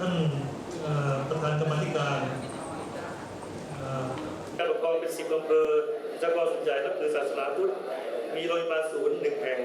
ท่านเอ่อประธานกรรมาธิการเอ่อการปกครองเป็นสิบอำเภอเฉพาะส่วนใหญ่ก็คือศาสนาพุทธมีโรงพยาบาลศูนย์หนึ่งแห่ง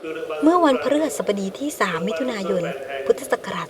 คือโรงพยาบาลเมื่อวันพฤหัสบดีที่ 3 มิถุนายน พุทธศักราช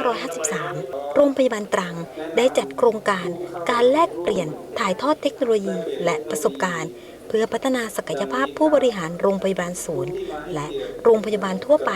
2553 โรงพยาบาลตรังได้จัดโครงการการแลกเปลี่ยนถ่ายทอดเทคโนโลยีและประสบการณ์ เพื่อพัฒนาศักยภาพผู้บริหารโรงพยาบาลศูนย์ และโรงพยาบาลทั่วไป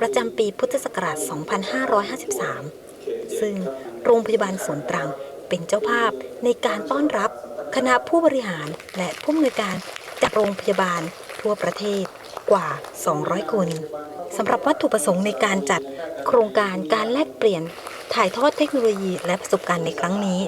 ประจำปีพุทธศักราช 2553 ซึ่งโรงพยาบาลศูนตรังเป็นเจ้าภาพในการต้อนรับคณะผู้บริหารและผู้อำนวยการจากโรงพยาบาลทั่วประเทศกว่า 200 คนสำหรับวัตถุประสงค์ในการจัดโครงการการแลกเปลี่ยนถ่ายทอดเทคโนโลยีและประสบการณ์ในครั้งนี้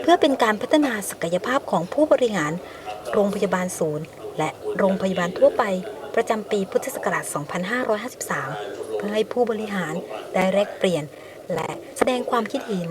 เพื่อเป็นการพัฒนาศักยภาพของผู้บริหาร โรงพยาบาลศูนย์ และโรงพยาบาลทั่วไป ประจำปีพุทธศักราช 2553 เพื่อให้ผู้บริหารได้แลกเปลี่ยน และแสดงความคิดเห็น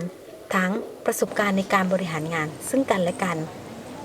ทั้งประสบการณ์ในการบริหารงานซึ่งกันและกัน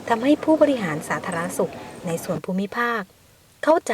ทำให้ผู้บริหารสาธารณสุขในส่วนภูมิภาค เข้าใจ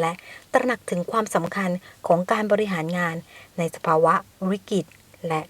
และตระหนักถึงความสำคัญของการบริหารงานในสภาวะวิกฤตและ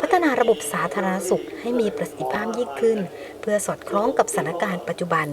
พัฒนาระบบสาธารณสุขให้มีประสิทธิภาพยิ่งขึ้น เพื่อสอดคล้องกับสถานการณ์ปัจจุบัน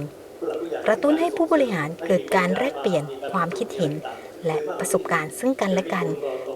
กระตุ้นให้ผู้บริหารเกิดการแลกเปลี่ยนความคิดเห็น และประสบการณ์ซึ่งกันและกัน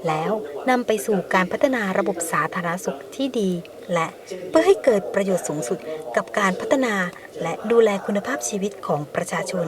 แล้วนำไปสู่การพัฒนาระบบสาธารณสุขที่ดี และเพื่อให้เกิดประโยชน์สูงสุดกับการพัฒนา และดูแลคุณภาพชีวิตของประชาชน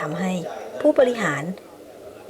ทำให้ผู้บริหาร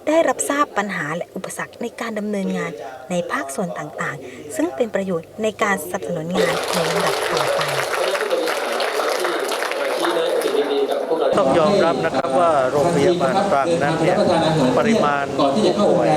ได้รับทราบปัญหาและอุปสรรคในการดำเนินงานในภาคส่วนต่างๆ ซึ่งเป็นประโยชน์ในการสนับสนุนงานในลำดับต่อไป ต้องยอมรับนะครับว่าโรงพยาบาลตรังนั้นเนี่ยปริมาณผู้ป่วย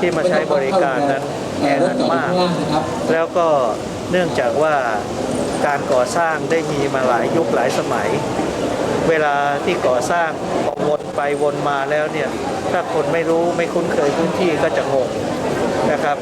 ที่มาใช้บริการนั้นแออัดมาก แล้วก็เนื่องจากว่าการก่อสร้างได้มีมาหลายยุคหลายสมัย เวลาที่ก่อสร้างวนไปวนมาแล้วเนี่ยถ้าคนไม่รู้ไม่คุ้นเคยพื้นที่ก็จะงงนะครับ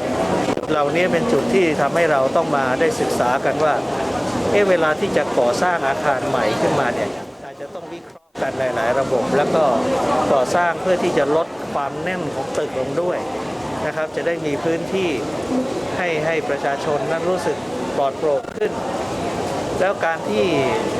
เหล่านี้เป็นจุดที่ทำให้เราต้องมาได้ศึกษากันว่าเอ๊ะเวลาที่จะก่อสร้างอาคารใหม่ขึ้นมาเนี่ยอาจจะต้องวิเคราะห์ กันหลาย ๆ ระบบ แล้วก็ก่อสร้างเพื่อที่จะลดความแน่นของตึกลงด้วยนะครับจะได้มีพื้นที่ให้ให้ประชาชนนั้นรู้สึกปลอดโปร่งขึ้น แล้วการที่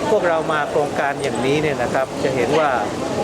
พวกเรามาโครงการอย่างนี้เนี่ยนะครับจะเห็นว่า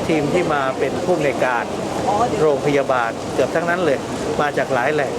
ทีมที่มาเป็นผู้ในการโรงพยาบาลเกือบทั้งนั้นเลยมาจากหลายแหล่ง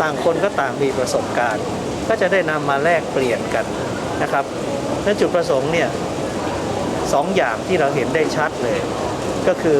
ต่างคนก็ต่างมีประสบการณ์ ก็จะได้นำมาแลกเปลี่ยนกันนะครับและจุดประสงค์เนี่ย สองอย่างที่เราเห็นได้ชัดเลย ก็คือ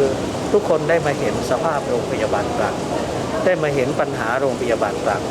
ทุกคนได้มาเห็นสภาพโรงพยาบาลตรังได้มาเห็นปัญหาโรงพยาบาลตรัง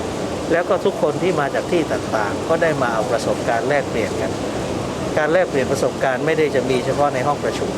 แล้วก็ทุกคนที่มาจากที่ต่างๆ ก็ได้มาเอาประสบการณ์แลกเปลี่ยนกัน การแลกเปลี่ยนประสบการณ์ไม่ได้จะมีเฉพาะในห้องประชุม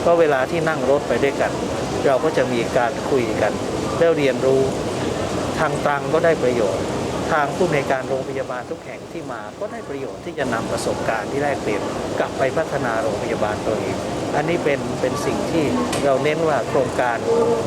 เพราะเวลาที่นั่งรถไปด้วยกัน เราก็จะมีการคุยกันแล้วเรียนรู้ทางตังก็ได้ประโยชน์ ทางผู้ในการโรงพยาบาลทุกแห่งที่มาก็ได้ประโยชน์ที่จะนำประสบการณ์ที่แลกเปลี่ยนกลับไปพัฒนาโรงพยาบาลตัวเอง อันนี้เป็นเป็นสิ่งที่เราเน้นว่าโครงการ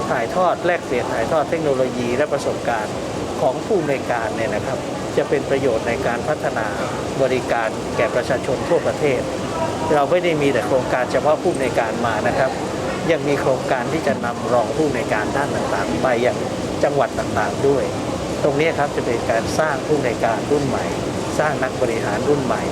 ถ่ายทอดแลกเปลี่ยนถ่ายทอดเทคโนโลยีและประสบการณ์ของผู้ในการเนี่ยนะครับ จะเป็นประโยชน์ในการพัฒนาบริการแก่ประชาชนทั่วประเทศ เราไม่ได้มีแต่โครงการเฉพาะผู้ในการมานะครับ ยังมีโครงการที่จะนำรองผู้ในการด้านต่างๆ ไปยังจังหวัดต่างๆด้วย ตรงนี้ครับจะเป็นการสร้างผู้ในการรุ่นใหม่ สร้างนักบริหารรุ่นใหม่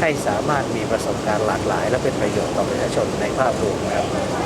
ให้สามารถมีประสบการณ์หลากหลาย และเป็นประโยชน์ต่อประชาชนในภาพรวมครับ